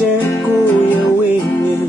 တဲ့ကိုရဲ့ဝိညာဉ်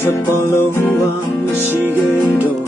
တစ်ပေါ်လုံးဝမရှိခဲ့တော့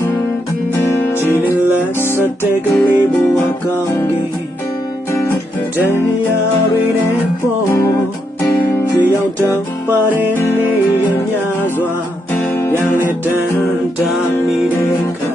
ကြည်လေးလက်ဆက်တဲ့ကလေးဘဝကောင်းကြီးတရားရည်တဲ့ပေါ်ကြရောက်တော့ပါတဲ့နေရများစွာရန်လက်တန်တာမိတဲ့ခါ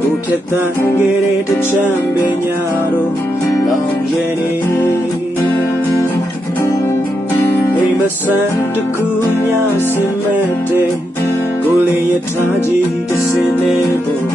ကိုဖြတ်တန်းခဲ့တဲ့တချမ်းပင်ညာတော့လောင်ရဲ့နေ အိမ်မဆန်တကူများစင်မဲ့တဲ့ကိုလေးရထားကြီးတစ်စင်းနေဖို့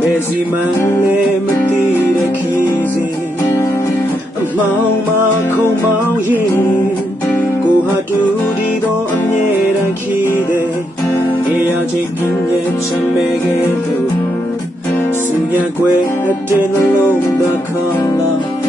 မေစီမန်လေးမတီးတဲ့ခီးစဉ်အမောင်မခုံမောင်ရင်ကိုဟာတူဒီတော့အမြဲတမ်းခီးတဲ့နေရာချင်းပြင်းရဲ့ချမ်းမဲခဲ့လို့စူညာကွယ်အတဲ့နှလုံးသားခေါင်းလာ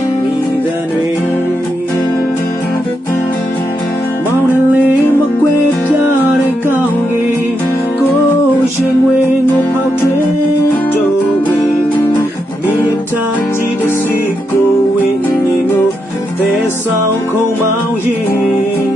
ဆောင်ခုံမောင်ရင်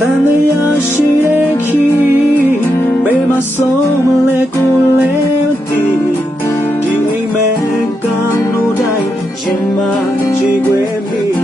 တန်တရားရှိတဲ့ခီဘယ်မှာဆုံးမလဲကိုလဲတီဒီအိမ်မဲကနိုတိုင်းရှင်မချေွယ်မိ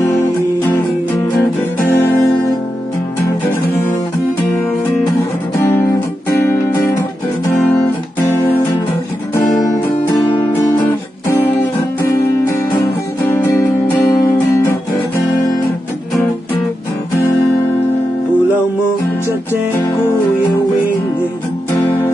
လောင်မှုချက်တဲ့ကိုရဲ့ဝင်းနေ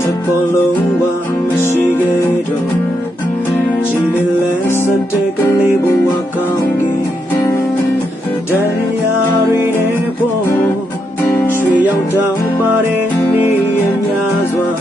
ချက်ပေါ်လုံးဝမရှိခဲ့တော့ကြည်လေးလက်စတဲ့ကလေးဘဝကောင်းကြီးတရားရည်တဲ့ပေါ်ရွှေရောက်တောင်ပါတဲ့နေရများစွာ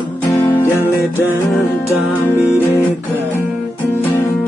ပြန်လဲတန်းတာမိတဲ့ခါ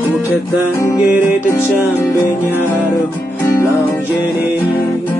ကိုဖြတ်တန်းခဲ့တဲ့တချမ်းပင်ညာတော့လောင်ရဲ့နေအိမ်မဆန်တကူများစင်မဲ့တဲ့ကိုလေးရထားကြီးတစီတဲ့ဘုံဘယ်စီမလဲမသိတဲ့ခီးစဉ်အ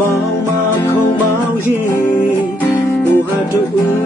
မောင်မခုံမောင်ရင်ဘုဟာတူ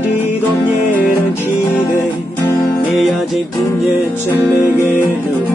ဒီတော့မြဲတမ်းခီးတဲ့နေရာချင်းပြင်းရဲ့ချင်လေခဲ့လို့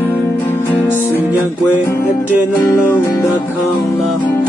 စဉဏ်ကွယ်အတဲ့နှလုံးသားခေါင်းလာ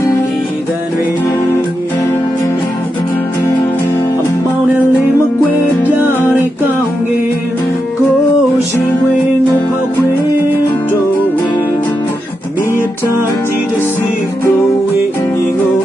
မိသားကြည့်တဲ့စီကိုဝေမြင်ကို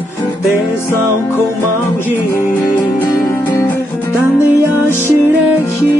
တဲဆောင်ခုံမောင်ရင်တန်တရားရှိတဲ့ခီ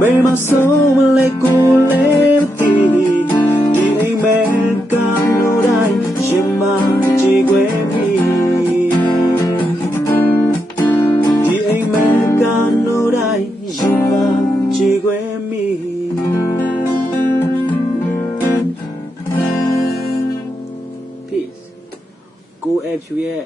ဘယ်မှာဆုံးမလဲကိုလဲမသိဒီအိမ်မဲကလို့တိုင်းရှင်မကြည်ွယ်ပြီဒီအိမ်မက်ကတော့တိုင်းရင်မကြည်ခွဲမိ Peace ကိုအဖြူရဲ့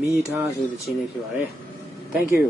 မိသားဆိုတဲ့ချင်းလေးဖြစ်ပါတယ် Thank you